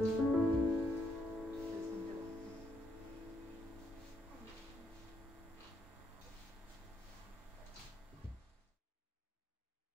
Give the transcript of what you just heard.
You